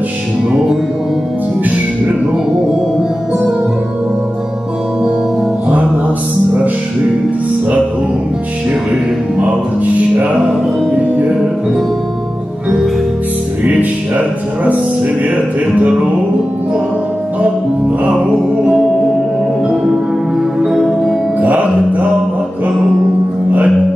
ночную тишину. Она страшит задумчивым молчанием. Встречать рассветы трудно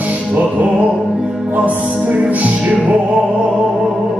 что дом остывший мой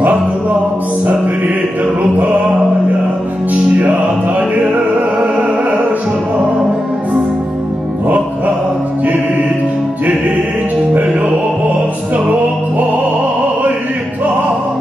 Могла согреть другая чья-то нежность, Но как делить, делить любовь с другой так?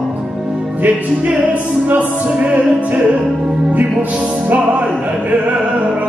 Ведь есть на свете и мужская верность.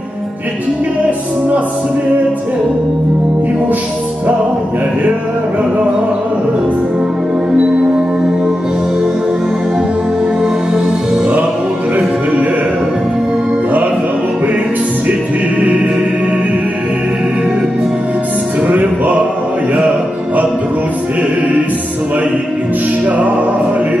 Скрывая от друзей свои печали.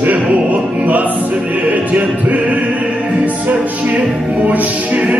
Живут на свете тысячи мужчин,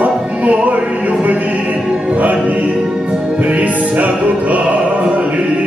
Одной любви они присягу дали.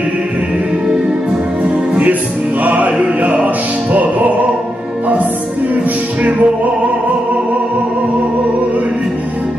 И знаю я, что дом остывший мой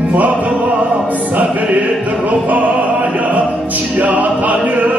могла согреть другая чья-то любовь.